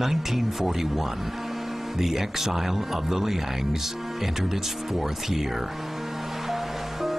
In 1941, the exile of the Liangs entered its fourth year.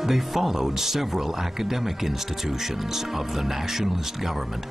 They followed several academic institutions of the nationalist government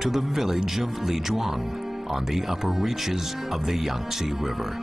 to the village of Lizhuang on the upper reaches of the Yangtze River.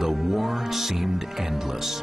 The war seemed endless,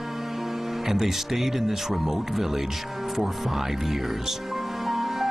and they stayed in this remote village for five years.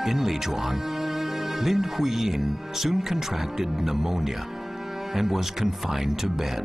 In Lizhuang, Lin Huiyin soon contracted pneumonia and was confined to bed.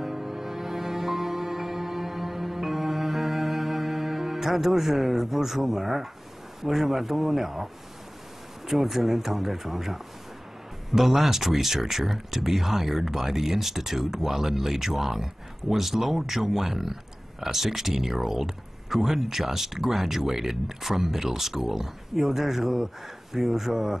The last researcher to be hired by the institute while in Lizhuang was Luo Zhewen, a 16-year-old who had just graduated from middle school. 有的时候，比如说，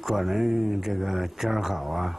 可能这个尖儿好啊，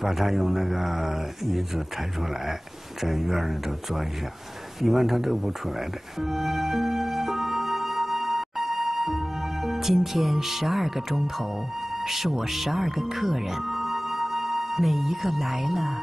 把他用那个椅子抬出来，在院里头坐一下，一般他都不出来的。今天十二个钟头是我十二个客人，每一个来了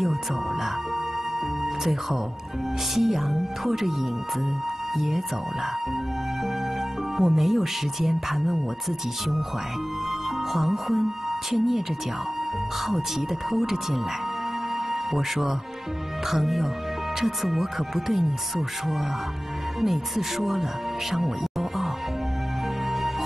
又走了，最后夕阳拖着影子也走了。我没有时间盘问我自己胸怀，黄昏却蹑着脚，好奇地偷着进来。我说：“朋友，这次我可不对你诉说啊，每次说了伤我骄傲。”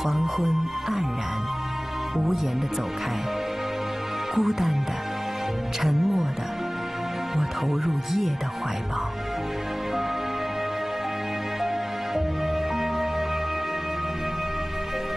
黄昏黯然，无言地走开，孤单的、沉默的，我投入夜的怀抱。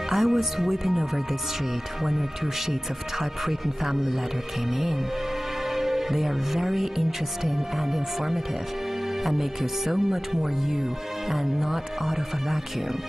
I was weeping over the street when or two sheets of typewritten family letter came in. They are very interesting and informative, and make you so much more you and not out of a vacuum.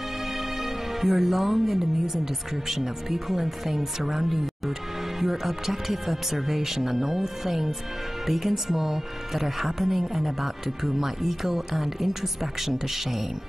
Your long and amusing description of people and things surrounding you, your objective observation on all things, big and small, that are happening and about to put my ego and introspection to shame.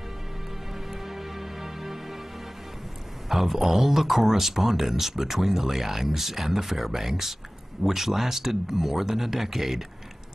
Of all the correspondence between the Liangs and the Fairbanks, which lasted more than a decade,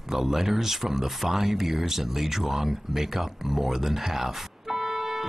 the letters from the five years in Lizhuang make up more than half.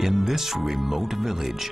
In this remote village,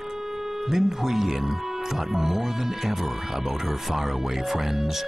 Lin Huiyin thought more than ever about her faraway friends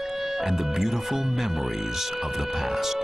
and the beautiful memories of the past.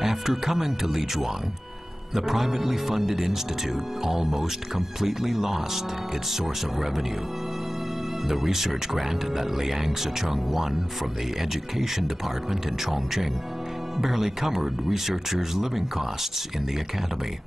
After coming to Lizhuang, the privately funded institute almost completely lost its source of revenue. The research grant that Liang Sicheng won from the education department in Chongqing barely covered researchers' living costs in the academy.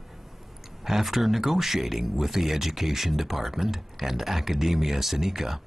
After negotiating with the education department and Academia Sinica,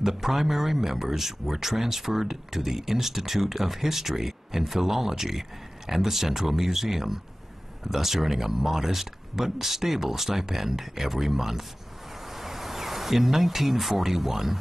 the primary members were transferred to the Institute of History and Philology and the Central Museum, thus earning a modest but stable stipend every month. In 1941,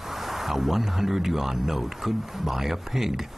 a 100 yuan note could buy a pig,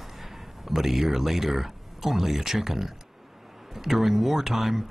but a year later, only a chicken. During wartime,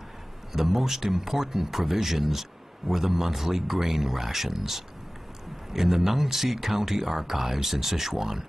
the most important provisions were the monthly grain rations. In the Nanxi County Archives in Sichuan,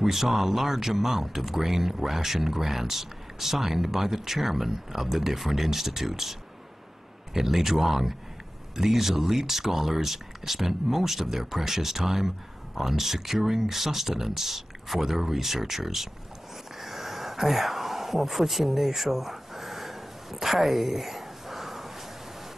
we saw a large amount of grain ration grants signed by the chairman of the different institutes. In Lizhuang, these elite scholars spent most of their precious time on securing sustenance for their researchers.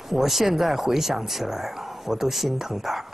我现在回想起来，我都心疼他。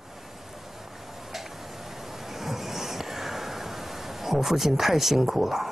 我父亲太辛苦了，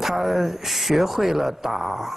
他学会了打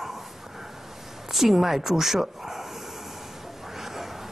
静脉注射，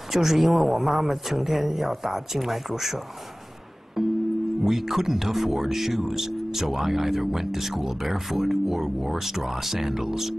就是因为我妈妈成天要打静脉注射。We couldn't afford shoes, so I either went to school barefoot or wore straw sandals.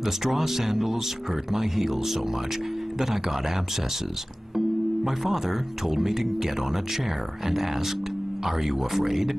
The straw sandals hurt my heels so much that I got abscesses. My father told me to get on a chair and asked, Are you afraid?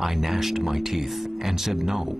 I gnashed my teeth and said no.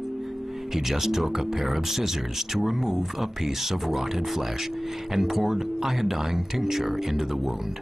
He just took a pair of scissors to remove a piece of rotted flesh and poured iodine tincture into the wound.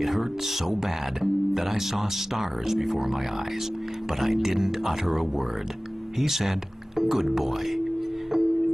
It hurt so bad that I saw stars before my eyes, but I didn't utter a word. He said, Good boy.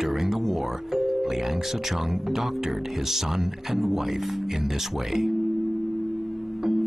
During the war, Liang Sicheng doctored his son and wife in this way.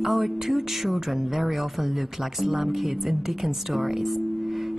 Our two children very often look like slum kids in Dickens stories.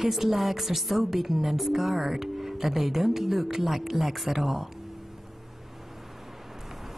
His legs are so beaten and scarred that they don't look like legs at all.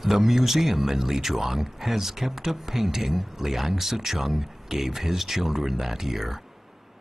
The museum in Lizhuang has kept a painting Liang Sicheng gave his children that year.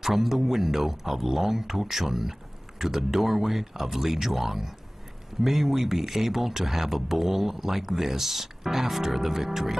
From the window of Long Tochun to the doorway of Lizhuang. May we be able to have a bowl like this after the victory.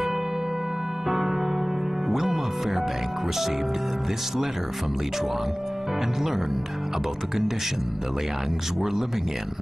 Wilma Fairbank received this letter from Lizhuang and learned about the condition the Liangs were living in.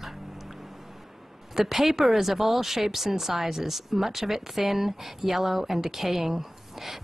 The paper is of all shapes and sizes, much of it thin, yellow, and decaying,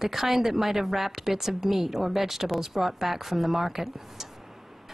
the kind that might have wrapped bits of meat or vegetables brought back from the market.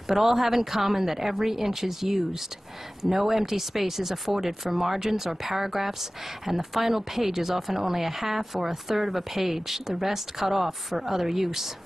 But all have in common that every inch is used. No empty space is afforded for margins or paragraphs, and the final page is often only a half or a third of a page, the rest cut off for other use.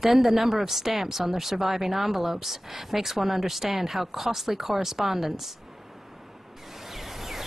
Then the number of stamps on the surviving envelopes makes one understand how costly correspondence.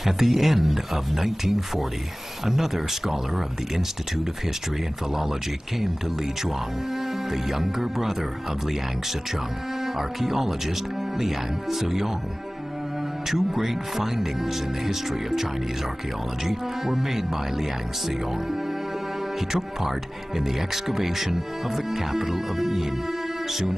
At the end of 1940, another scholar of the Institute of History and Philology came to Lizhuang, the younger brother of Liang Sicheng, archaeologist Liang Siyong. Two great findings in the history of Chinese archaeology were made by Liang Siyong. He took part in the excavation of the capital of Yin soon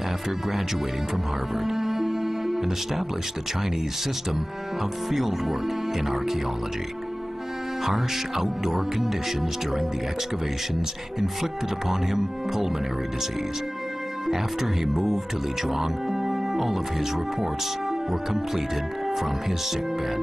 after graduating from Harvard and established the Chinese system of fieldwork in archaeology. Harsh outdoor conditions during the excavations inflicted upon him pulmonary disease. After he moved to Lizhuang, all of his reports were completed from his sickbed.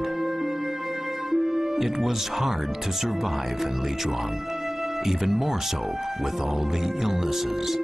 It was hard to survive in Lizhuang even more so with all the illnesses.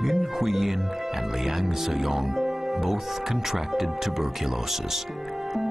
Lin Huiyin and Liang Siyong both contracted tuberculosis.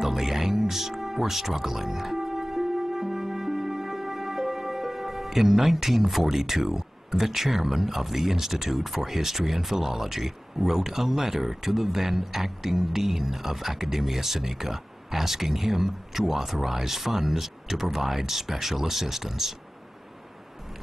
The Liangs were struggling. In 1942, the chairman of the Institute for History and Philology wrote a letter to the then acting dean of Academia Sinica, asking him to authorize funds to provide special assistance.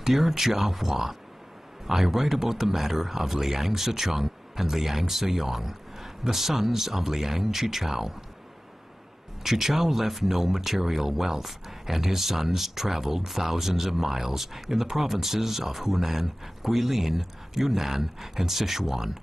Dear Jia Hua, I write about the matter of Liang Sicheng and Liang Siyong, the sons of Liang Qichao. Qichao left no material wealth, and his sons traveled thousands of miles in the provinces of Hunan, Guilin, Yunnan, and Sichuan,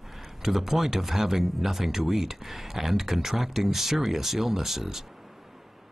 to the point of having nothing to eat and contracting serious illnesses.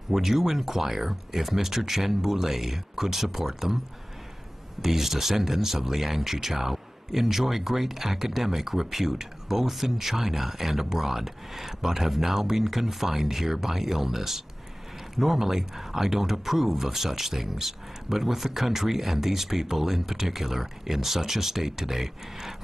Would you inquire if Mr. Chen Bulei could support them? These descendants of Liang Qichao enjoy great academic repute both in China and abroad, but have now been confined here by illness. Normally, I don't approve of such things, but with the country and these people in particular in such a state today,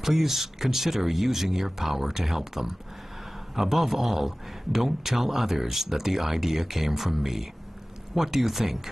please consider using your power to help them. Above all, don't tell others that the idea came from me. What do you think?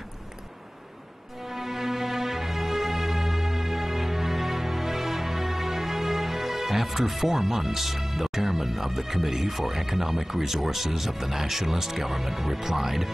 After four months, the chairman of the Committee for Economic Resources of the Nationalist Government replied,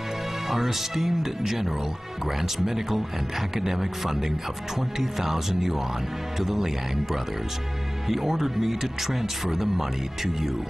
Our esteemed general grants medical and academic funding of 20,000 yuan to the Liang brothers. He ordered me to transfer the money to you.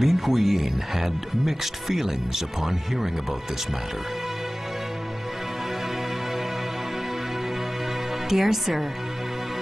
Lin Huiyin had mixed feelings upon hearing about this matter. Dear Sir,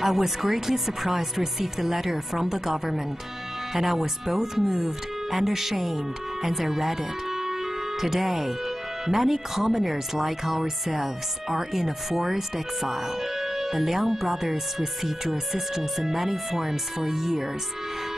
I was greatly surprised to receive the letter from the government, and I was both moved and ashamed as I read it. Today, many commoners like ourselves are in a forced exile. The Liang brothers received your assistance in many forms for years,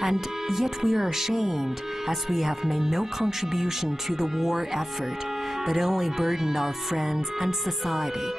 and yet we are ashamed as we have made no contribution to the war effort, but only burdened our friends and society.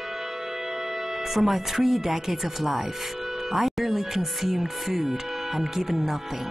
For my three decades of life, I rarely consumed food and given nothing.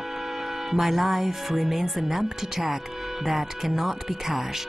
My life remains an empty check that cannot be cashed.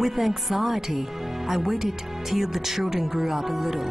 With anxiety, I waited till the children grew up a little.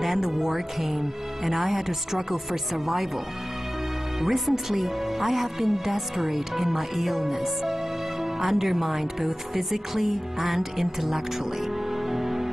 Then the war came, and I had to struggle for survival. Recently, I have been desperate in my illness, undermined both physically and intellectually.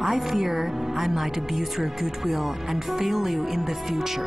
I fear I might abuse your goodwill and fail you in the future.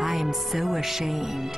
I am so ashamed.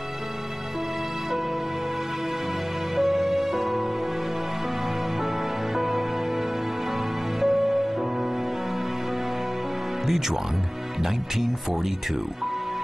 Li Zhuang, 1942.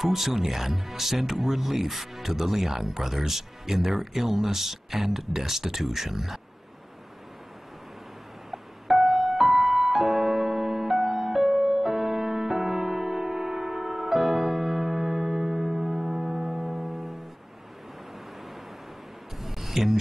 Fu Sinian sent relief to the Liang brothers in their illness and destitution.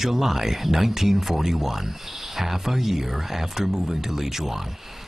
July 1941, half a year after moving to Lizhuang,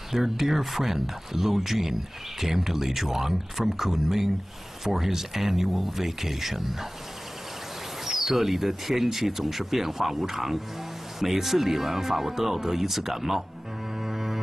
their dear friend Lao Jin came to Lizhuang from Kunming for his annual vacation. 这里的天气总是变化无常，每次理完发我都要得一次感冒。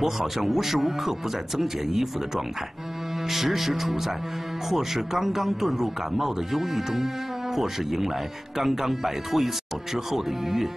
我好像无时无刻不在增减衣服的状态，时时处在或是刚刚遁入感冒的忧郁中。或是迎来刚刚摆脱一次之后的愉悦。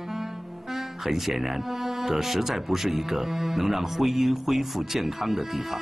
很显然，这实在不是一个能让婚姻恢复健康的地方。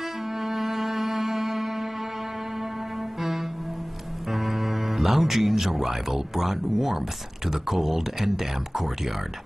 Lao Jin's arrival brought warmth to the cold and damp courtyard.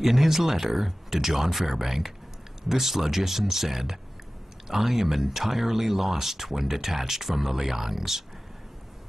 In his letter to John Fairbank, this logician said, I am entirely lost when detached from the Liangs.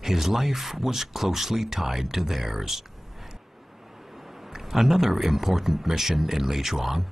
His life was closely tied to theirs. Another important mission in Lichuang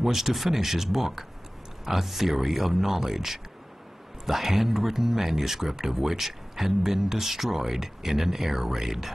was to finish his book, A Theory of Knowledge, the handwritten manuscript of which had been destroyed in an air raid.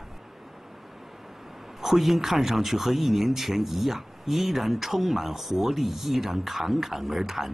婚姻看上去和一年前一样，依然充满活力，依然侃侃而谈，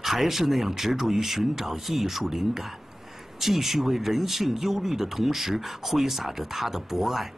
还是那样执着于寻找艺术灵感， 继续为人性忧虑的同时，挥洒着他的博爱。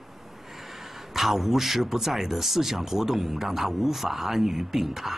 他无时不在的思想活动让他无法安于病榻，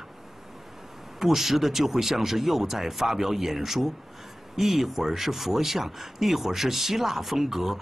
不时的就会像是又在发表演说，一会儿是佛像，一会儿是希腊风格，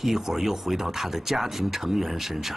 一会儿又回到他的家庭成员身上。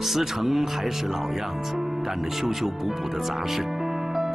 思成还是老样子，干着修修补补的杂事，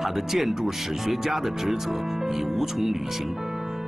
他的建筑史学家的职责已无从履行，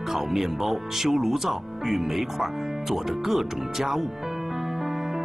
烤面包、修炉灶、运煤块，做着各种家务。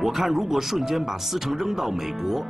我看，如果瞬间把思成扔到美国，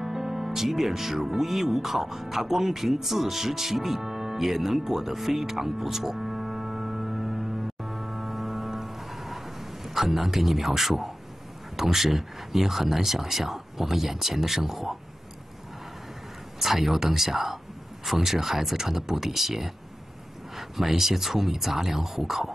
即便是无依无靠，他光凭自食其力，也能过得非常不错。很难给你描述，同时你也很难想象我们眼前的生活。菜油灯下，缝制孩子穿的布底鞋，买一些粗米杂粮糊口，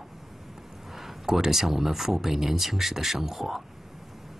过着像我们父辈年轻时的生活，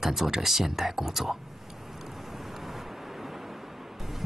但做着现代工作。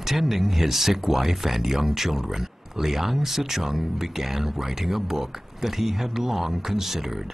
Tending his sick wife and young children, Liang Sicheng began writing a book that he had long considered,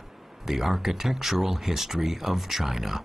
The Architectural History of China.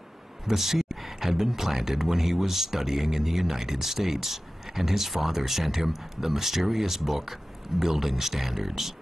The seed had been planted when he was studying in the United States, and his father sent him the mysterious book, Building Standards.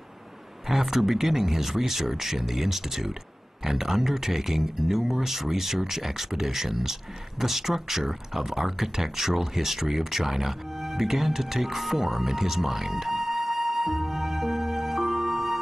After beginning his research in the Institute, and undertaking numerous research expeditions, the structure of architectural history of China began to take form in his mind.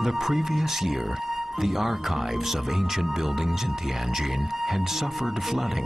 The previous year, the archives of ancient buildings in Tianjin had suffered flooding,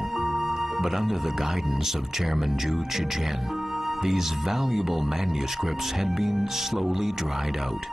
but under the guidance of Chairman Zhu Qiqian, these valuable manuscripts had been slowly dried out,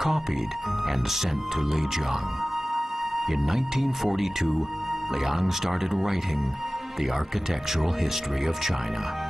copied, and sent to Lizhuang. In 1942, Liang started writing The Architectural History of China.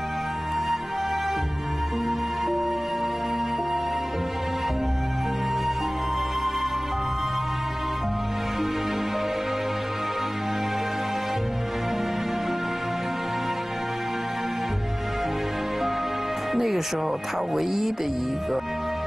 时候，他唯一的一个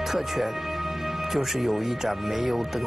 特权，就是有一盏煤油灯。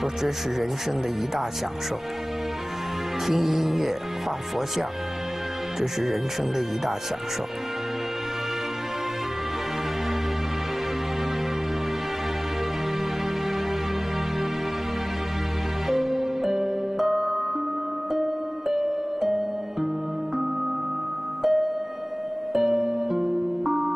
说这是人生的一大享受，听音乐、画佛像，这是人生的一大享受。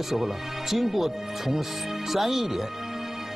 个时候呢，经过从三一年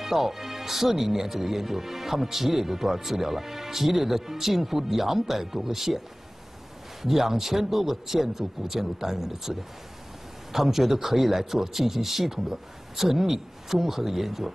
到四零年这个研究，他们积累了多少资料了？积累了近乎两百多个县，两千多个建筑古建筑单元的资料，他们觉得可以来做进行系统的整理、综合的研究。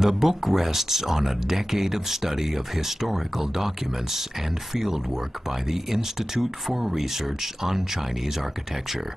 The book rests on a decade of study of historical documents and fieldwork by the Institute for Research on Chinese Architecture.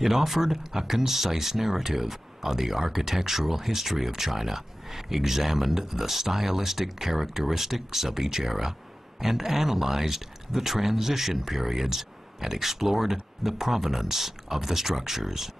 It offered a concise narrative of the architectural history of China, examined the stylistic characteristics of each era, and analyzed the transition periods and explored the provenance of the structures.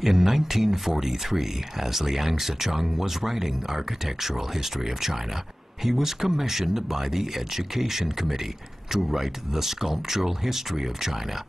In 1943, as Liang Sicheng was writing Architectural History of China, he was commissioned by the Education Committee to write the Sculptural History of China.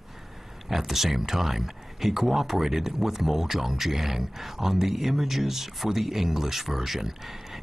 At the same time, he cooperated with Mo Zongjiang on the images for the English version,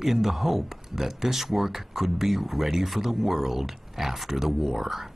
in the hope that this work could be ready for the world after the war.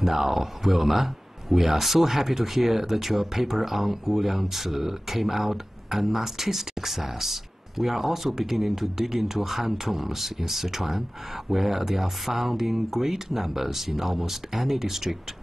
Now, Wilma, we are so happy to hear that your paper on Wu Liangci came out an artistic success. We are also beginning to dig into Han tombs in Sichuan, where they are found in great numbers in almost any district.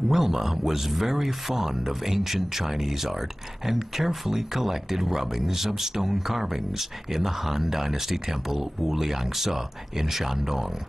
Wilma was very fond of ancient Chinese art and carefully collected rubbings of stone carvings in the Han Dynasty temple Wuliangse in Shandong.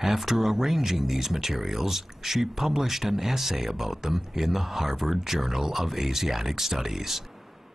After arranging these materials, she published an essay about them in the Harvard Journal of Asiatic Studies.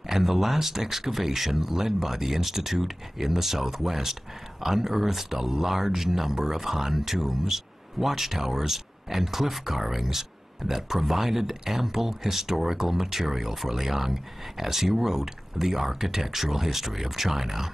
And the last excavation led by the Institute in the southwest unearthed a large number of Han tombs, watchtowers, and cliff carvings that provided ample historical material for Liang as he wrote the architectural history of China.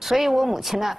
所以我母亲呢，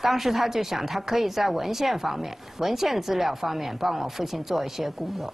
当时她就想，她可以在文献方面、文献资料方面帮我父亲做一些工作，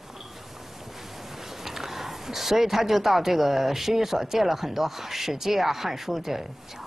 所以她就到这个史语所借了很多《史记》啊、《汉书》，就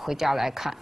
回家来看。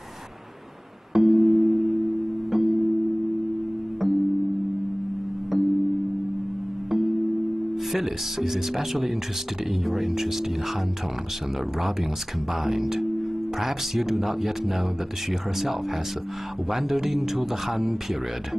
Phyllis is especially interested in your interest in Han tombs and the rubbings combined. Perhaps you do not yet know that she herself has wandered into the Han period.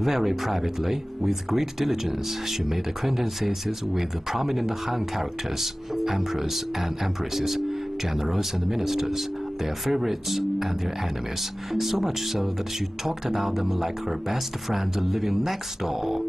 Very privately, with great diligence, she made acquaintances with prominent Han characters, emperors and empresses, generals and ministers, their favorites and their enemies, so much so that she talked about them like her best friends living next door.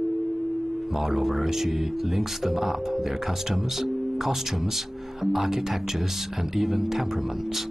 Moreover, she links them up, their customs, costumes, architectures, and even temperaments.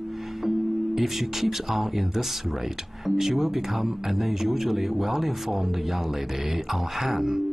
If she keeps on in this rate, she will become an unusually well-informed young lady on Han.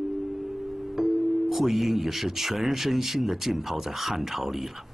慧英已是全身心的浸泡在汉朝里了。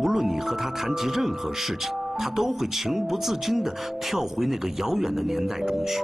无论你和他谈及任何事情，他都会情不自禁地跳回那个遥远的年代中去。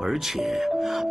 而且，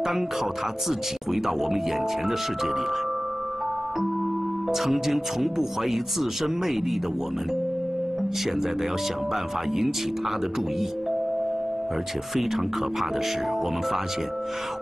单靠他自己回到我们眼前的世界里来。曾经从不怀疑自身魅力的我们，现在得要想办法引起他的注意。而且非常可怕的是，我们发现，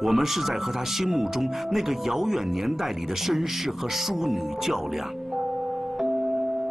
我们是在和他心目中那个遥远年代里的绅士和淑女较量。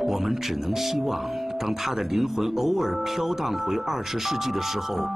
我们只能希望，当他的灵魂偶尔飘荡回二十世纪的时候，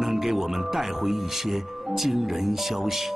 能给我们带回一些惊人消息。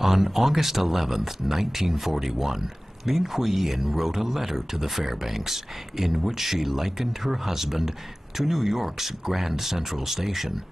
On August 11th, 1941, Lin Huiyin wrote a letter to the Fairbanks in which she likened her husband to New York's Grand Central Station.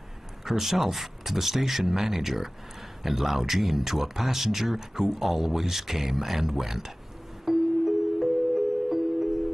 herself to the station manager, and Lao Jin to a passenger who always came and went.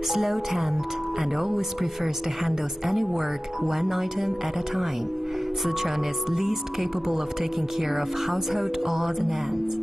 Slow-tempered and always prefers to handle any work one item at a time, Sicheng is least capable of taking care of household odds and ends.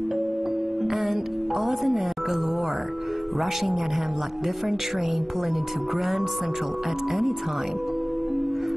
And odds and ends galore, rushing at him like different train pulling into Grand Central at any time.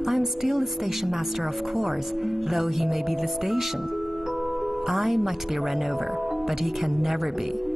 I'm still the station master, of course, though he may be the station. I might be run over, but he can never be.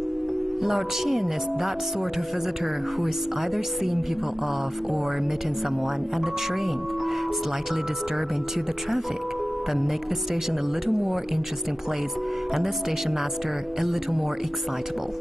Lao Jin is that sort of visitor who is either seeing people off or meeting someone at the train, slightly disturbing to the traffic, but make the station a little more interesting place and the station master a little more excitable.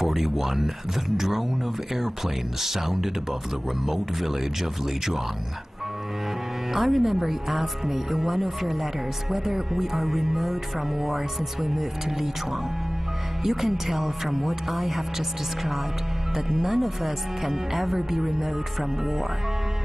1941, the drone of airplanes sounded above the remote village of Lizhuang. I remember you asked me in one of your letters whether we are remote from war since we moved to Lizhuang. You can tell from what I have just described that none of us can ever be remote from war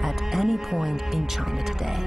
at any point in China today.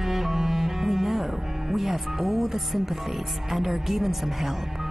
We know we have all the sympathies and are given some help,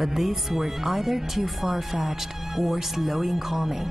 but these were either too far-fetched or slow in coming,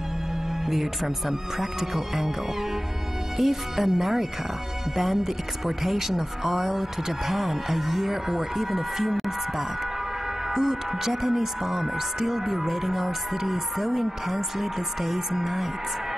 viewed from some practical angle. If America banned the exportation of oil to Japan a year or even a few months back, would Japanese bombers still be raiding our cities so intensely these days and nights?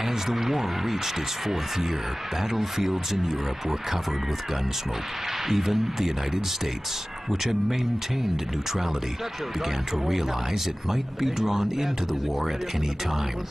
As the war reached its fourth year, battlefields in Europe were covered with gun smoke. Even the United States, which had maintained neutrality, began to realize it might be drawn into the war at any time.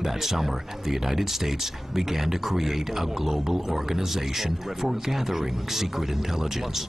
That summer, the United States began to create a global organization for gathering secret intelligence.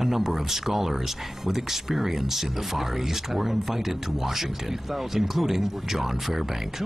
A number of scholars with experience in the Far East were invited to Washington, including John Fairbank,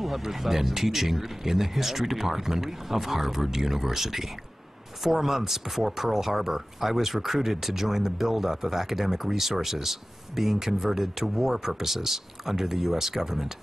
then teaching in the history department of Harvard University. Four months before Pearl Harbor, I was recruited to join the buildup of academic resources being converted to war purposes under the U.S. government.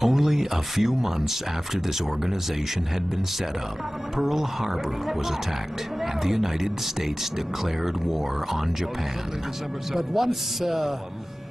Only a few months after this organization had been set up, Pearl Harbor was attacked and the United States declared war on Japan. But once uh,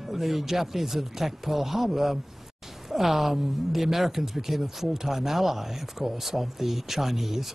the Japanese attacked Pearl Harbor, um, the Americans became a full-time ally, of course, of the Chinese,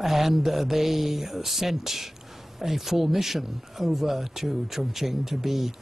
and uh, they sent a full mission over to Chongqing to be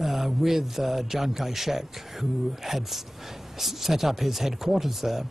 uh, with uh, Chiang Kai-shek, who had set up his headquarters there.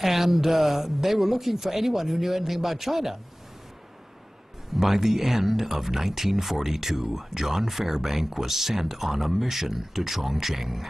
And uh, they were looking for anyone who knew anything about China. By the end of 1942, John Fairbank was sent on a mission to Chongqing.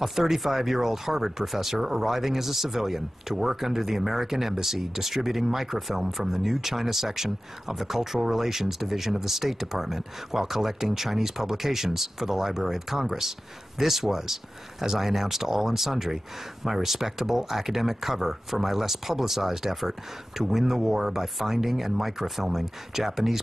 A 35-year-old Harvard professor arriving as a civilian to work under the American Embassy distributing microfilm from the new China section of the Cultural Relations Division of the State Department while collecting Chinese publications for the Library of Congress. This was, as I announced to all and sundry, my respectable academic cover for my less publicized effort to win the war by finding and microfilming Japanese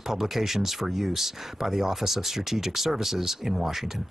publications for use by the Office of Strategic Services in Washington.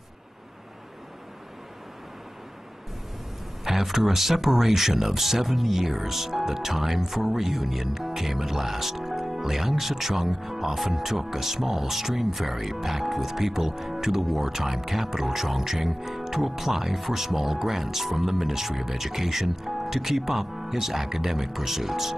After a separation of seven years, the time for reunion came at last. Liang Sicheng often took a small stream ferry packed with people to the wartime capital Chongqing to apply for small grants from the Ministry of Education to keep up his academic pursuits.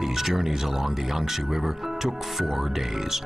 These journeys along the Yangtze River took four days.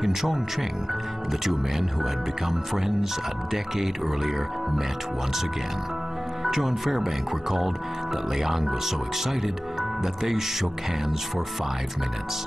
In Chongqing, the two men who had become friends a decade earlier met once again. John Fairbank recalled that Liang was so excited that they shook hands for five minutes.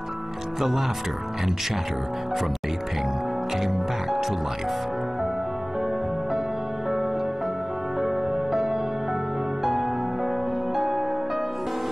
The laughter and chatter from Beiping came back to life.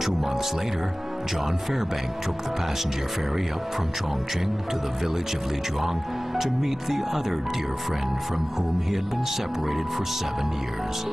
Two months later, John Fairbank took the passenger ferry up from Chongqing to the village of Lizhuang to meet the other dear friend from whom he had been separated for seven years,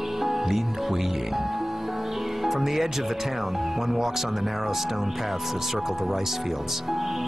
Lin Huiyin. From the edge of the town, one walks on the narrow stone paths that circle the rice fields.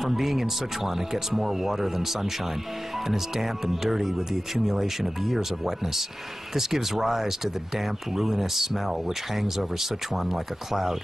From being in Sichuan, it gets more water than sunshine and is damp and dirty with the accumulation of years of wetness. This gives rise to the damp, ruinous smell which hangs over Sichuan like a cloud.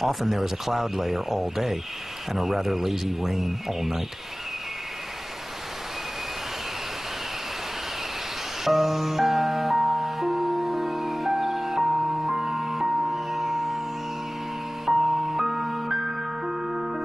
Often there is a cloud layer all day and a rather lazy rain all night.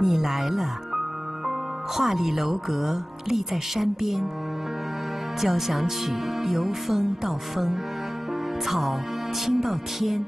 你来了，画里楼阁立在山边，交响曲由风到风，草青到天，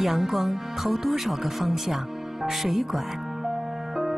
阳光投多少个方向，谁管？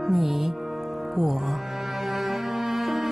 你，我，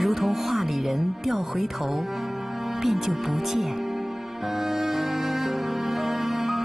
如同画里人掉回头，便就不见。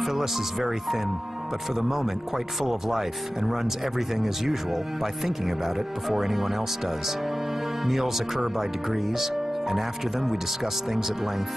Phyllis is very thin. But for the moment quite full of life and runs everything as usual by thinking about it before anyone else does. Meals occur by degrees, and after them we discuss things at length,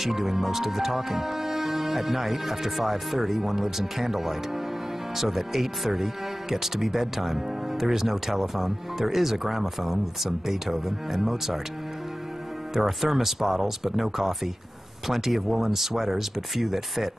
she doing most of the talking. At night, after 5.30, one lives in candlelight, so that 8.30 gets to be bedtime. There is no telephone. There is a gramophone with some Beethoven and Mozart. There are thermos bottles, but no coffee. Plenty of woolen sweaters, but few that fit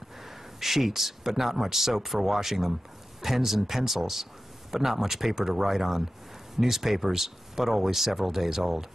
sheets, but not much soap for washing them, pens and pencils, but not much paper to write on, newspapers, but always several days old.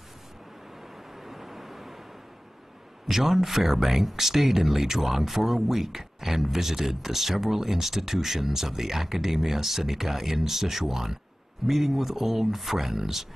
John Fairbank stayed in Lizhuang for a week and visited the several institutions of the Academia Sinica in Sichuan, meeting with old friends.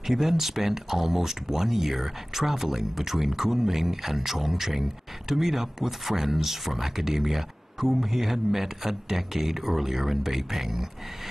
He then spent almost one year traveling between Kunming and Chongqing to meet up with friends from academia whom he had met a decade earlier in Beiping.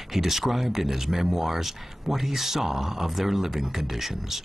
He described in his memoirs what he saw of their living conditions.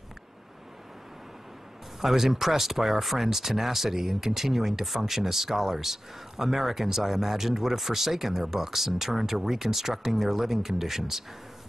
I was impressed by our friends' tenacity in continuing to function as scholars. Americans, I imagined, would have forsaken their books and turned to reconstructing their living conditions.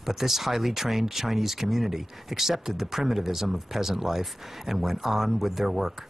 But this highly trained Chinese community accepted the primitivism of peasant life and went on with their work.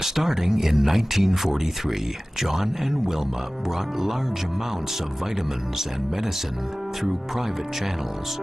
Starting in 1943, John and Wilma brought large amounts of vitamins and medicine through private channels.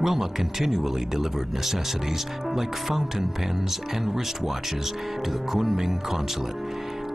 Wilma continually delivered necessities like fountain pens and wristwatches to the Kunming consulate,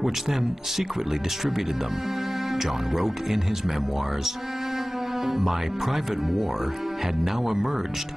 which then secretly distributed them. John wrote in his memoirs, My private war had now emerged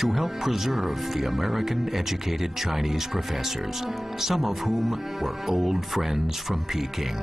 to help preserve the American-educated Chinese professors, some of whom were old friends from Peking.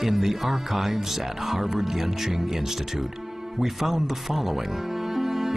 In the archives at Harvard Yenching Institute, we found the following.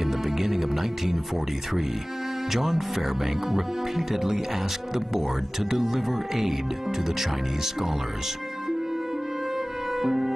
In the beginning of 1943, John Fairbank repeatedly asked the board to deliver aid to the Chinese scholars.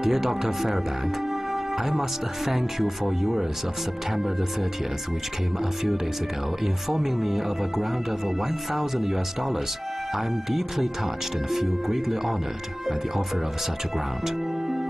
Dear Dr. Fairbank, I must thank you for yours of September the 30th, which came a few days ago, informing me of a grant of 1,000 US dollars. I am deeply touched and feel greatly honored by the offer of such a grant.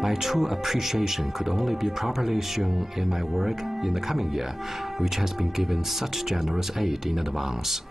My true appreciation could only be properly shown in my work in the coming year, which has been given such generous aid in advance.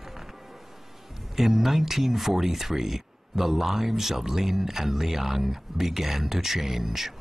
In 1943, the lives of Lin and Liang began to change.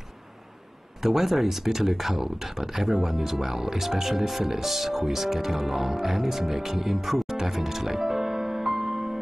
The weather is bitterly cold, but everyone is well, especially Phyllis, who is getting along and is making improvement definitely.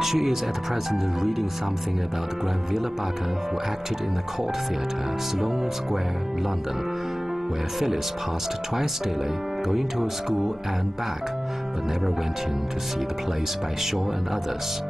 She is at present reading something about Granville Barker, who acted in the Court Theatre, Sloane Square, London, where Phyllis passed twice daily, going to school and back, but never went in to see the place by Shaw and others.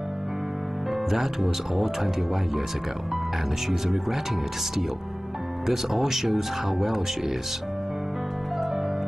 That was all 21 years ago, and she is regretting it still. This all shows how well she is.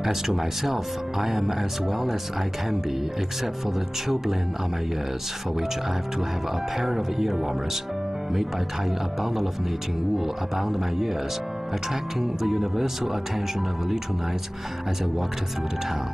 As to myself, I am as well as I can be, except for the chilblain on my ears, for which I have to have a pair of ear warmers, made by tying a bundle of knitting wool about my ears, attracting the universal attention of little knights as I walked through the town.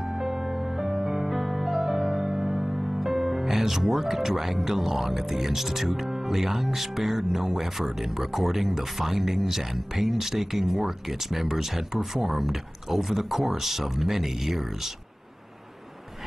As work dragged along at the Institute, Liang spared no effort in recording the findings and painstaking work its members had performed over the course of many years.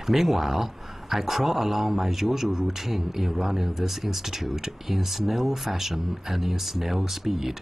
Meanwhile, I crawl along my usual routine in running this institute in snail fashion and in snail speed.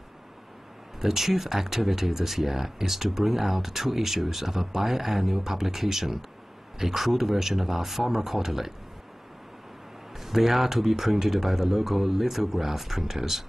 The chief activity this year is to bring out two issues of a biannual publication, a crude version of our former quarterly. They are to be printed by the local lithograph printers.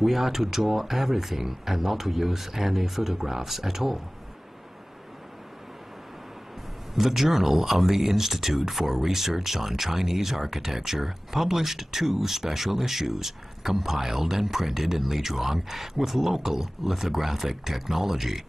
We are to draw everything and not to use any photographs at all. The Journal of the Institute for Research on Chinese Architecture published two special issues compiled and printed in Lizhuang with local lithographic technology.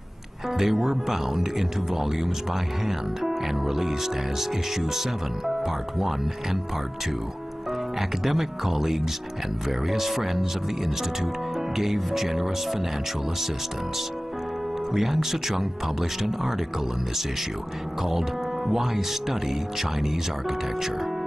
They were bound into volumes by hand and released as Issue 7, Part 1 and Part 2. Academic colleagues and various friends of the Institute gave generous financial assistance. Liang Sicheng published an article in this issue called Why Study Chinese Architecture?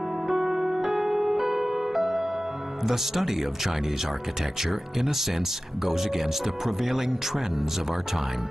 The study of Chinese architecture, in a sense, goes against the prevailing trends of our time.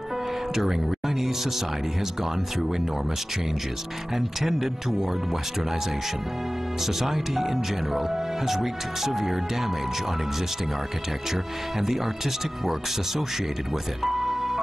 During Chinese society has gone through enormous changes and tended toward westernization. Society in general has wreaked severe damage on existing architecture and the artistic works associated with it.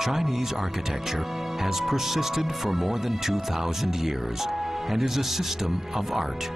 Chinese architecture has persisted for more than 2,000 years and is a system of art.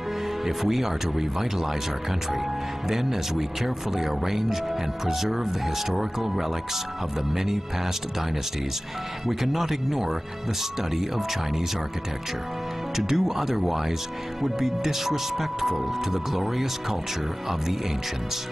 If we are to revitalize our country, then as we carefully arrange and preserve the historical relics of the many past dynasties, we cannot ignore the study of Chinese architecture. To do otherwise would be disrespectful to the glorious culture of the ancients.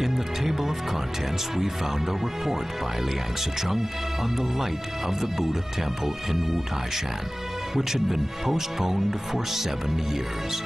In the table of contents, we found a report by Liang Sicheng on the light of the Buddha temple in Wutaishan, which had been postponed for seven years.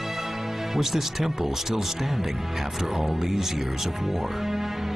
Was this temple still standing after all these years of war?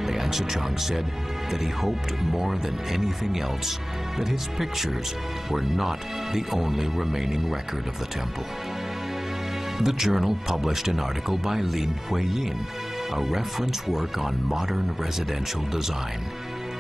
Liang Sicheng said that he hoped more than anything else that his pictures were not the only remaining record of the temple. The journal published an article by Lin Huiyin a reference work on modern residential design.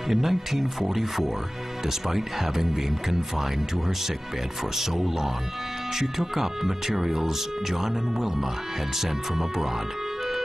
In 1944, despite having been confined to her sickbed for so long, she took up materials John and Wilma had sent from abroad,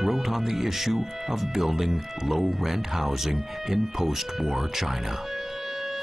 wrote on the issue of building low-rent housing in post-war China.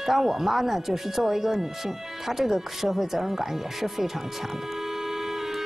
当我妈呢，就是作为一个女性，她这个社会责任感也是非常强的。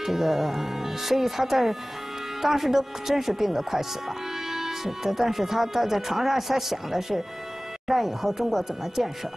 这个，所以她在当时都真是病得快死了，是的。但是他他在床上，他想的是，战以后中国怎么建设，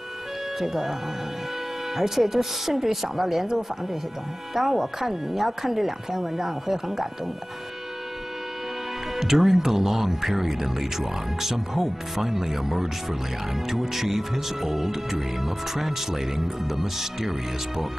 during the long period in Lizhuang, some hope finally emerged for Liang to achieve his old dream of translating the mysterious book.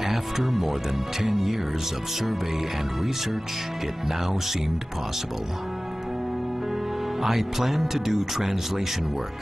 After more than 10 years of survey and research, it now seemed possible. I plan to do translation work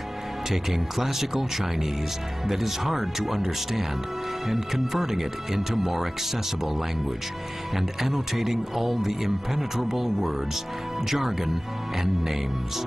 taking classical Chinese that is hard to understand and converting it into more accessible language and annotating all the impenetrable words, jargon, and names.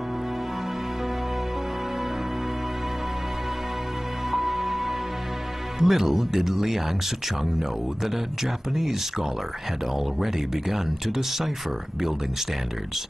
Little did Liang Sicheng know that a Japanese scholar had already begun to decipher building standards.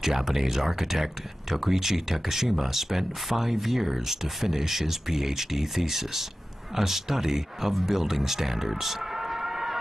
Japanese architect Takuichi Takeshima spent five years to finish his PhD thesis, a study of building standards.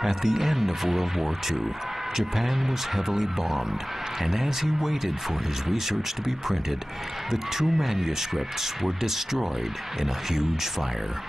At the end of World War II, Japan was heavily bombed, and as he waited for his research to be printed, the two manuscripts were destroyed in a huge fire.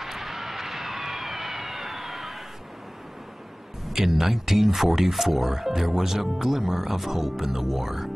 In 1944, there was a glimmer of hope in the war.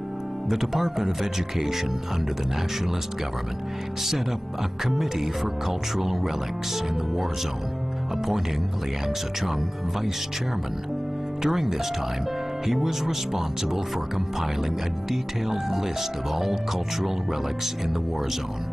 The Department of Education under the nationalist government set up a committee for cultural relics in the war zone, appointing Liang Sicheng vice chairman. During this time, he was responsible for compiling a detailed list of all cultural relics in the war zone.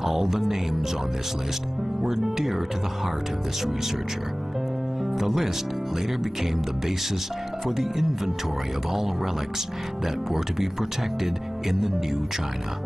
All the names on this list were dear to the heart of this researcher. The list later became the basis for the inventory of all relics that were to be protected in the new China.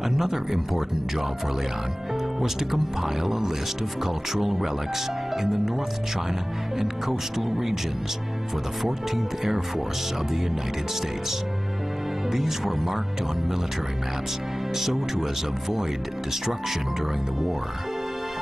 Another important job for Liang was to compile a list of cultural relics in the North China and coastal regions for the 14th Air Force of the United States. These were marked on military maps so to as avoid destruction during the war.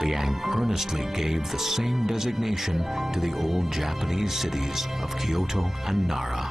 Liang earnestly gave the same designation to the old Japanese cities of Kyoto and Nara.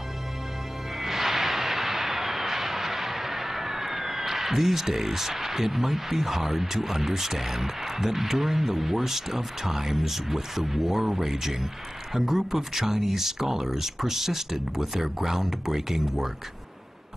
These days, it might be hard to understand that during the worst of times with the war raging, a group of Chinese scholars persisted with their groundbreaking work.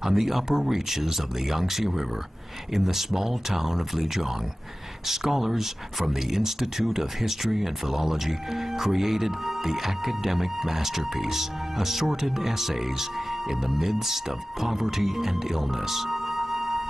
On the upper reaches of the Yangtze River, in the small town of Lizhuang, scholars from the Institute of History and Philology created the academic masterpiece, Assorted Essays in the Midst of Poverty and Illness.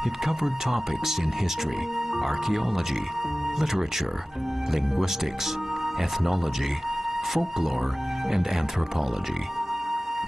It covered topics in history, archaeology, literature, linguistics, ethnology, folklore, and anthropology.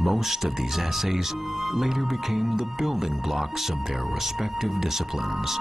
Most of these essays later became the building blocks of their respective disciplines,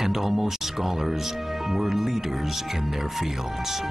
and almost scholars were leaders in their fields.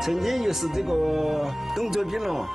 曾经又是这个动作片了。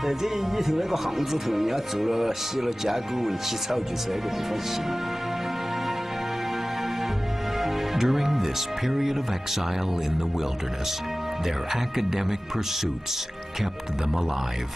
在这里头那个巷子头，人家做了写了架构文起草，就是那个地方起。During this period of exile in the wilderness, their academic pursuits kept them alive.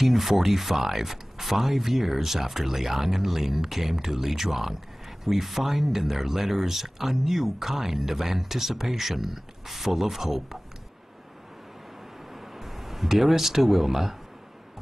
In 1945, five years after Liang and Lin came to Lizhuang, we find in their letters a new kind of anticipation, full of hope. Dearest Wilma,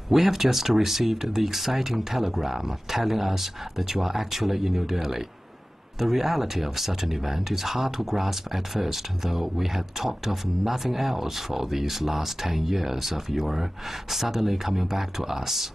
we have just received the exciting telegram telling us that you are actually in New Delhi. The reality of such an event is hard to grasp at first, though we had talked of nothing else for these last ten years of your suddenly coming back to us.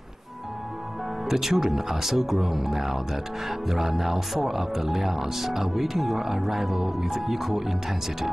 The children are so grown now that there are now four of the Liangs awaiting your arrival with equal intensity.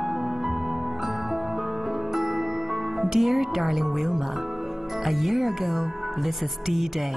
Dear darling Wilma, a year ago, this is D-Day.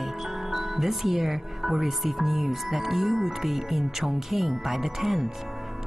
This year, we received news that you would be in Chongqing by the 10th,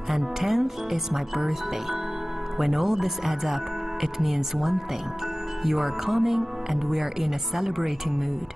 and 10th is my birthday. When all this adds up, it means one thing. You are coming, and we are in a celebrating mood.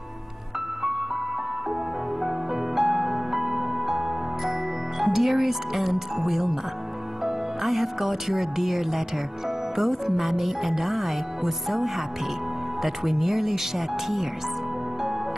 Dearest Aunt Wilma, I have got your dear letter. Both Mammy and I were so happy that we nearly shed tears.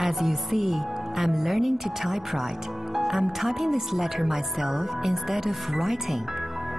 As you see, I'm learning to typewrite. I'm typing this letter myself instead of writing.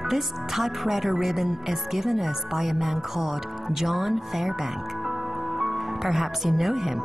This typewriter ribbon is given us by a man called John Fairbank. Perhaps you know him.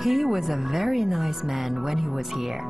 He was a very nice man when he was here.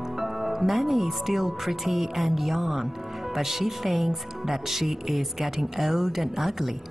Mammy is still pretty and young, but she thinks that she is getting old and ugly.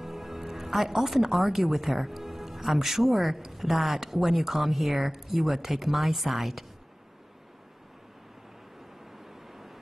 I often argue with her I'm sure that when you come here, you will take my side.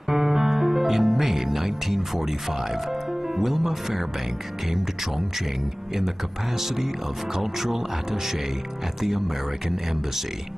In May 1945, Wilma Fairbank came to Chongqing in the capacity of cultural attaché at the American Embassy.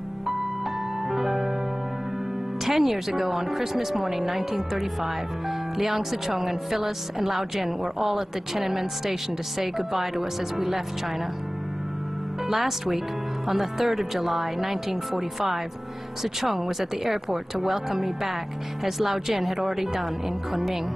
Ten years ago, on Christmas morning 1935, Liang Sicheng and Phyllis and Lao Jin were all at the Tiananmen station to say goodbye to us as we left China. Last week, on the 3rd of July, 1945, Sicheng was at the airport to welcome me back, as Lao Jin had already done in Kunming.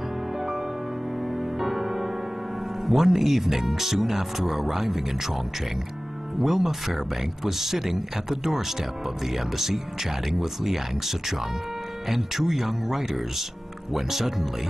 One evening, soon after arriving in Chongqing, Wilma Fairbank was sitting at the doorstep of the embassy chatting with Liang Sicheng and two young writers, when suddenly...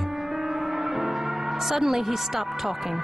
Suddenly he stopped talking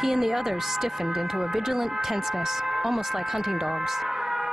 he and the others stiffened into a vigilant tenseness, almost like hunting dogs.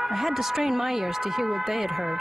I had to strain my ears to hear what they had heard.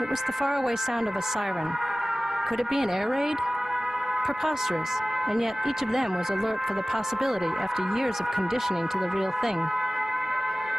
It was the faraway sound of a siren. Could it be an air raid? Preposterous, and yet each of them was alert for the possibility after years of conditioning to the real thing.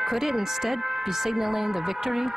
Could it instead be signaling the victory?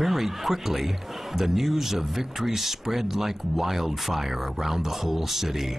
Very quickly, the news of victory spread like wildfire around the whole city.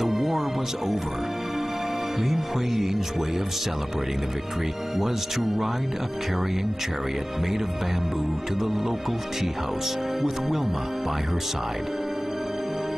The war was over. Lin Huiyin's way of celebrating the victory was to ride a carrying chariot made of bamboo to the local tea house with Wilma by her side.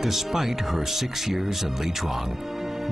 Despite her six years in Lizhuang,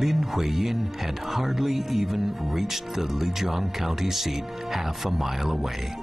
Lin Huiyin had hardly even reached the Lizhuang County seat half a mile away.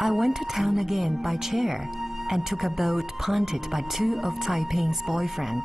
I went to town again by chair and took a boat punted by two of Taiping's boyfriend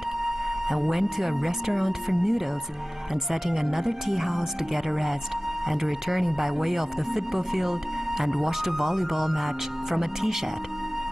and went to a restaurant for noodles and setting another tea house to get a rest and returning by way of the football field and watched a volleyball match from a tea shed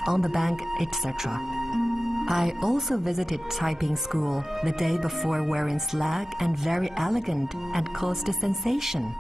on the bank, etc. I also visited Taiping School the day before wearing slack and very elegant and caused a sensation.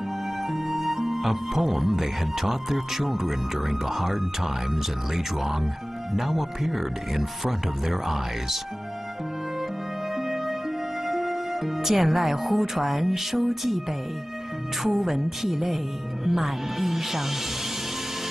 A poem they had taught their children during the hard times in Lizhuang now appeared in front of their eyes. 剑外忽传收蓟北，初闻涕泪满衣裳。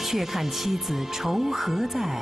却看妻子愁何在，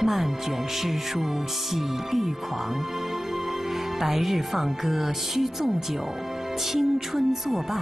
漫卷诗书喜欲狂。白日放歌须纵酒，青春作伴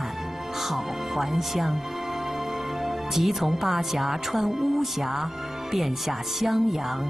好还乡。即从巴峡穿巫峡，便下襄阳，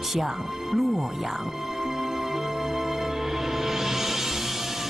向洛阳。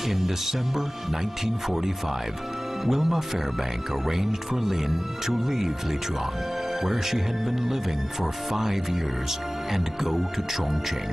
In December 1945, Wilma Fairbank arranged for Lin to leave Lizhuang, where she had been living for five years, and go to Chongqing.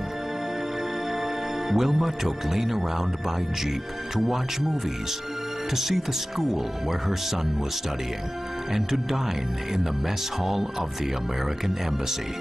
Wilma took Lin around by jeep to watch movies, to see the school where her son was studying, and to dine in the mess hall of the American Embassy.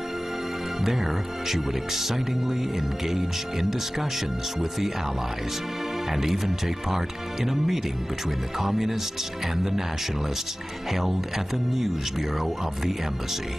There, she would excitingly engage in discussions with the Allies and even take part in a meeting between the Communists and the Nationalists held at the News Bureau of the Embassy.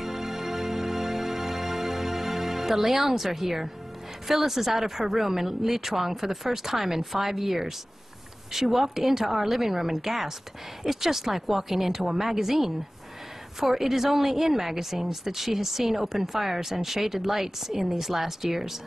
The Liangs are here. Phyllis is out of her room in Lizhuang for the first time in five years. She walked into our living room and gasped, It's just like walking into a magazine. For it is only in magazines that she has seen open fires and shaded lights in these last years.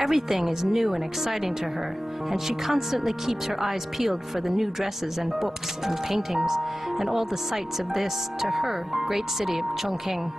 Everything is new and exciting to her, and she constantly keeps her eyes peeled for the new dresses and books and paintings and all the sights of this, to her, great city of Chongqing.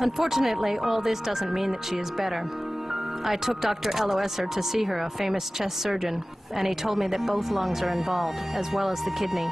Unfortunately, all this doesn't mean that she is better. I took Dr. Eloesser to see her, a famous chest surgeon, and he told me that both lungs are involved, as well as the kidney,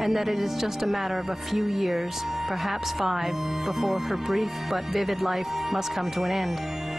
and that it is just a matter of a few years, perhaps five, before her brief but vivid life must come to an end.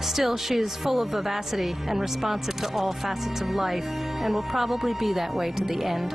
Still, she is full of vivacity and responsive to all facets of life, and will probably be that way to the end.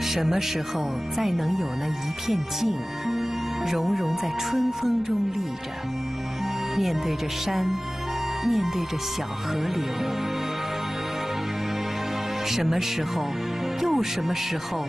什么时候再能有那一片静，融融在春风中立着，面对着山，面对着小河流？什么时候， 不什么时候，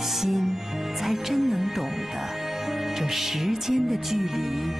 心才真能懂得这时间的距离，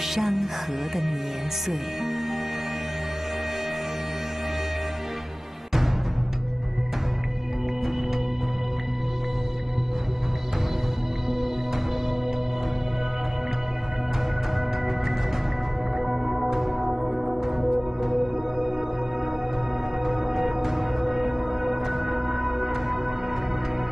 山河的年岁？